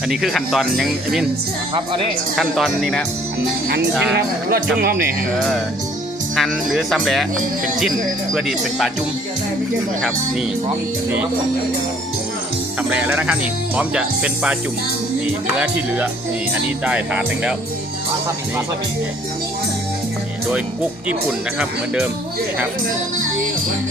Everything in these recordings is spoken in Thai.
อันนี้คือขั้นตอนยังไอ้มินครับอันนี้ขั้นตอนนี้นะอันชิ้นครับรสจุ่มครับนี่เออหั่นหรือซ้ำแหละเป็นจิ้นเพื่อดีเป็นปลาจุ่มนะครับนี่พร้อมนี่ทำแหละแล้วนะครับนี่พร้อมจะเป็นปลาจุ่มนี่เนื้อที่เหลือนี่อันนี้ได้ถาดหนึ่งแล้ววาซาบิวาซาบินี่โดยกุ๊กญี่ปุ่นนะครับเหมือนเดิมนะครับ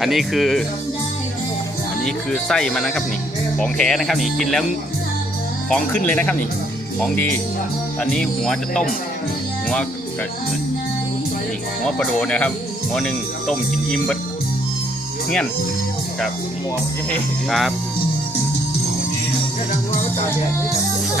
อันนี้คือ อันนี้คือไส้มันนะครับนี่ ของแท้นะครับนี่กินแล้วของขึ้นเลยนะครับนี่ของดี อันนี้หัวจะต้ม หัวกับนี่หัวปลาโดนะครับ หัวหนึ่งต้มกินอิ่มเบัดเงี้ยนครับหมวกเย้ครับ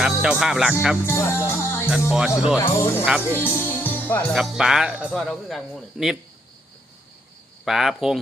ครับเจ้าภาพหลักครับท่านพอชิโรดครับ กับป๋าถ้าทอดเราคือกลางงูนี่นิดป๋าพง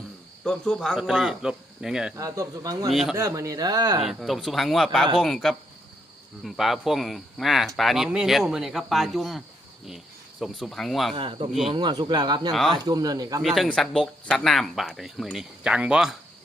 ต้มซุปหางลอตเตอว่ารี่ลบยังไง อ่าต้มสุปังงูมีเด้อมื้อนี้เด้อนี่ต้มซุปหางว่าป๋าพงกับป๋าพงมาป๋านิดของเมเฮ็ดนูมื้อนี้ครับปลาจุ่มนี่ต้มซุปหางว่าอ่าต้มสุปังงูสุกแล้วครับยังเอา ปลาจุ่มเลยนี่กำลังมีทั้งสัตว์บกสัตว์น้ำบาดเลยมือนี้จังบ่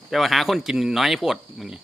แต่ว่าหาคนกินน้อยโพดมือนี้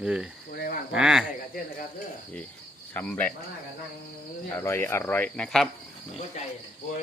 เออ ผู้ใดว่างอ่าก็ได้ก็เชิญนะครับเด้อนี่ชำแหละมาหน้ากันนั่งเนี่อร่อยอร่อยนะครับ บ่ใจโอ้ย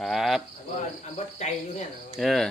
ครับ อันว่าอันบ่ใจอยู่เนี่ยนะ เออ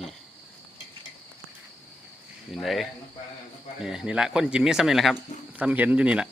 นี่อยู่ไหนนี่นี่ละคนกินมีซ้ำนี่แหละครับซ้ำเห็นอยู่นี่แหละ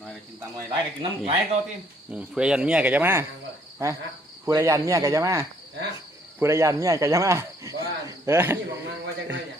หน่อยกินตามหน่อยได้ก็กินน้ำไหลก็ที่อืมผู้ใดยันเมียก็จะมาฮะผู้ใดยันเมียก็จะมาฮะผู้ใดยันเมียก็จะมาว่าเออนี่บอกนางว่าจังไดเนี่ย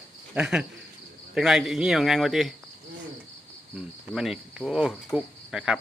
จังไรอีกนี่ของงานวะทีอืมอืมเห็นมานี่โอ้กุ๊กนะครับ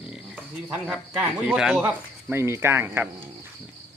นี่ทีทันครับก้างทีมุ้ยทันโตครับไม่มีก้างครับ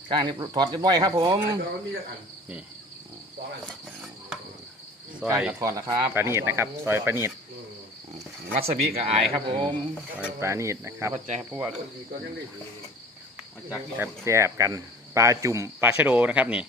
ก้างนี่ถอดเรียบร้อยครับ ผมนี่สองอันซอก้างยจะถอดนะครับปลานีดนะครับ ซอยปลานีดวัสบิกับอายครับ ผมซอยปลานีดนะครับปัจจัยเพราะว่ามาจากแซ่บแซ่บกันปลาจุ่มปลาชะโดนะครับนี่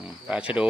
อืมปลาชะโด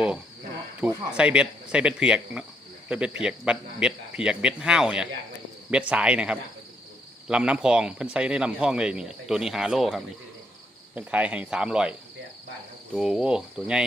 ถูกใส่เบ็ดใส่เบ็ดเผือกเนาะใส่เบ็ดเผือกบัดเบ็ดเผือกเบ็ดห้าวเนี่ยเบ็ดสายนะครับลำน้ำพองเพิ่นใส่ได้ลำพองเลยนี่ตัวนี้หาโลครับนี่ เพิ่นขายให้สามร้อยตัวโอ้ตัวใหญ่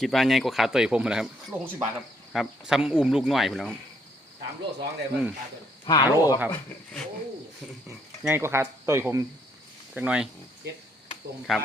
คิดว่าใหญ่กว่าขาตัวผมนะครับโลหกสิบบาทครับครับซ้ำอุ้มลูกน้อยพุ่นแหล้วสามโลสองเลยอืมห้าหาโลโลคครับรับใหญ่กว่าขาตัวผมจักหน่อยครับ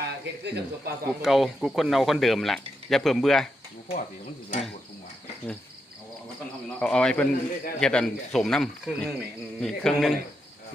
กูเก่ากูคนเอาคนเดิมล่ะอย่าเพิ่มเบื่อหลวงพ่อสิมันสิหลายปวดผมว่าเออเอาเอาไว้ต้นทำอยู่เนาะเอาเอาไว้เพิ่นเฮ็ดอันสมน้ำครึ่งหนึงนี่นี่เครื่องหนึง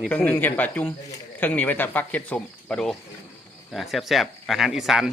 เครื่องหนึงเฮ็ดปลาจุ่มเครื่องนี้ไว้แต่ฟักเฮ็ดสมปลาโด อ่าแซ่บๆอาหารอีสาน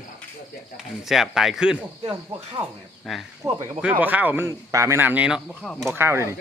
อืมแซ่บตายขึ้นโอ้เจ้าพวกข้าวเนี่ยอ่าคั่วไปกับคือบ่ข้าวมันปลาแม่น้ำใหญ่เนาะบ่ข้าวบ่ข้าวเลยนี่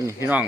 นี่พี่น้อง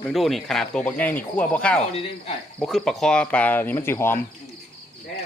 เบิ่งดูนี่ขนาดตัวบักใหญ่นี่คั่วบ่ข้าวนี่ได้ไอ้บ่คือปลาคอปลานี่มันสิหอม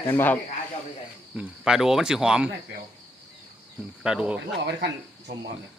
เห็นบ่ครับ อืมปลาโดมันสิหอมได้เปรียวอืมปลาโดเอาไว้ขั้นสมบ่เนี่ย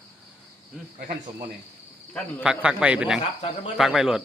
ไว้ขั้นสมบ่เนี่ย พักพักไปเป็นหยังฟักไว้โลด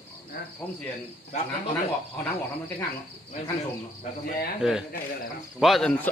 ผมเสียนเอาหนังเอาหนังออกเอาหนังออกแล้วมันจะง่ามเนาะไว้ขั้นสมเนาะเออเพราะอันซ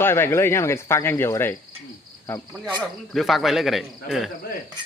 ซอยไว้ก็เลยเนี่ยมันก็ฟักอย่างเดียวก็ได้ มันยาวแล้วมันหรือฟักไว้เลยก็ได้ เออ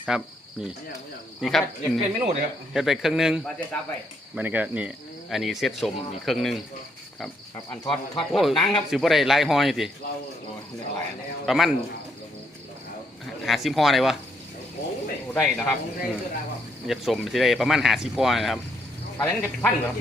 ครับ นี่ นี่ครับอยากเปลี่ยนเมนูเลยครับเฮ็ดไปครึ่งหนึงบาดเจ็บซับไปมันนี่ก็นี่ อันนี้เซตสมนี่ครึ่งหนึงครับอันทอดทอดโอ้หนังครับสิบ่ได้หลายห่ออยู่ติ โอ้ยเลือดไหลนะประมาณ50ห่อได้วะโอ้ ได้นะครับเฮ็ดสมสิได้ประมาณ50ห่อนะครับขายได้เงินเป็นพันครับ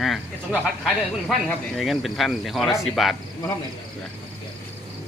อ่าเฮ็ดสมกับขายได้เงินเป็นพันครับนี่ได้เงินเป็นพันในห่อละ10บาทมาครับนี่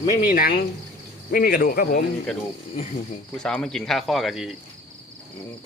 ไม่มีหนัง ไม่มีกระดูกครับผมมีกระดูก ผู้สาวมากินข้าวข้อก็สิ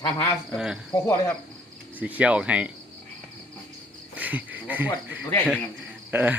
ทำหาเออพ่อขวดเลยครับสิเคี่ยวให้พ่อขวดดูได้ยังไงเออ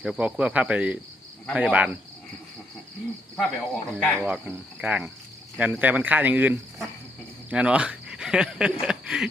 เดี๋ยวพอครัวพาไปพยาบาล ภาพไปเอาออกตรงกลางออกกลางยันแต่มันค่าอย่างอื่นงั้นวะ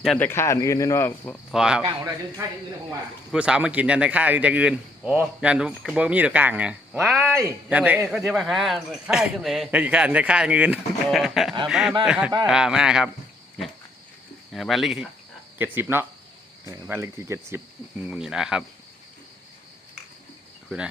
ยันแต่ค่าอย่างอื่นนี่ว่าพอครับกลางของเราจะค่าอย่างอื่นนะผมว่าผู้สาวมากินยันแต่ค่าอย่างอื่นโอ้ยันบ่มีแต่กลางไงว้ายยันเด็กเขาจะมาหาค่ายจังเลยยันค่าแต่ค่าอย่างอื่นโอ้อ่ามามาครับมาอ่ามาครับเนี่ยเนี่ยบ้านเลขที่เจ็ดสิบเนาะเออบ้านเลขที่เจ็ดสิบนี่นะครับคือไง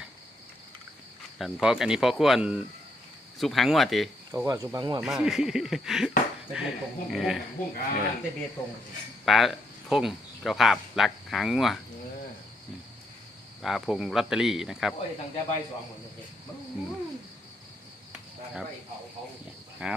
อันพออันนี้พอควรซุปหางงัวติเขาก็สุบังหัวมากพุ่งเออพุ่งกันเตเบียตรงปลาพงเจ้าภาพรักหางงัวเออปลาพงลอตเตอรี่นะครับ โอ้ยตั้งแต่ใบายสองหมดเลยอืม ครับ เอา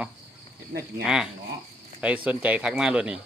น่ากินอ่างาเนาะใครสนใจทักมาเลยนี่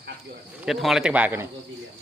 เจ็ดห่อละจักบาทกันนี่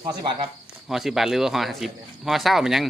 ห้าสิบบาทครับ ห่อสิบบาทหรือว่าห่อห้าสิบห่อเศร้าเป็นหยัง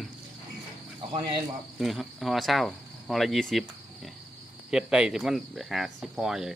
เอาข้อนี้เองครับนี่ห่อเศร้า ห่อละยี่สิบเฮ็ดได้ที่มันหาสิบห่ออยู่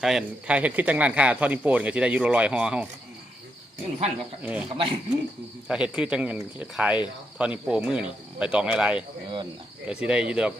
ถ้าเห็นถ้าเฮ็ดขึ้นจังร้านค้าทอดนิโปนก็สิได้อยูโรลอยห่อเฮาเงินพันครับเออกำไรถ้าเฮ็ดคือจังเงินขายทอดนิโปมือนี่ใบตองลายเงินๆก็สิได้อยูดอก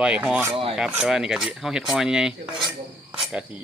ลอยห่อครับแต่ว่านี่ก็สิเฮาเฮ็ดห่อยังไงก็สิ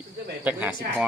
จักหาสิบห่อ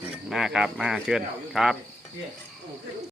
อืมมาครับ มาเชิญครับ